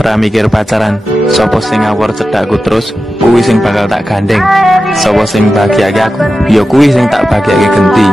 Ra mikir pacaran, sopo sing ngawur cedakku terus, kuwi sing bakal tak gandeng. Sopo sing bahagiake aku, ya kuwi sing tak bahagiake genti.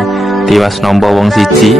Tiwas nompo wong siji,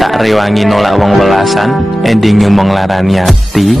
tak rewangi nolak wong welasan, endinge mong larani ati.